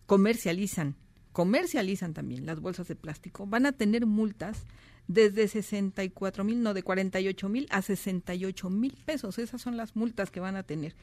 comercializan, comercializan también las bolsas de plástico, van a tener multas desde 64 mil, no, de 48 mil a 68 mil pesos. Esas son las multas que van a tener.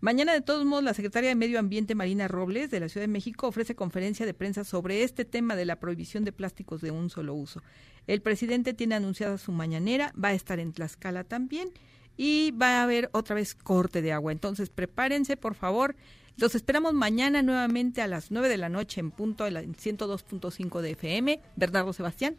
Mañana, de todos modos, la secretaria de Medio Ambiente, Marina Robles, de la Ciudad de México, ofrece conferencia de prensa sobre este tema de la prohibición de plásticos de un solo uso. El presidente tiene anunciada su mañanera, va a estar en Tlaxcala también y va a haber otra vez corte de agua. Entonces, prepárense, por favor. Los esperamos mañana nuevamente a las 9 de la noche en punto en 102.5 de FM. Bernardo Sebastián.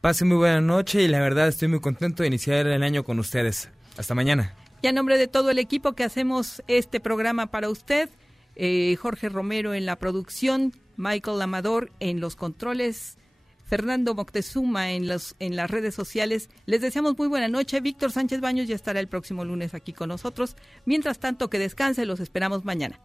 Pase muy buena noche y la verdad estoy muy contento de iniciar el año con ustedes. Hasta mañana. Y a nombre de todo el equipo que hacemos este programa para usted, eh, Jorge Romero en la producción, Michael Amador en los controles, Fernando Moctezuma en, los, en las redes sociales. Les deseamos muy buena noche. Víctor Sánchez Baños ya estará el próximo lunes aquí con nosotros. Mientras tanto, que descanse, los esperamos mañana.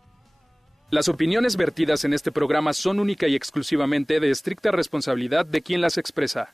Las opiniones vertidas en este programa son única y exclusivamente de estricta responsabilidad de quien las expresa.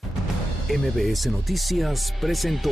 MBS Noticias presentó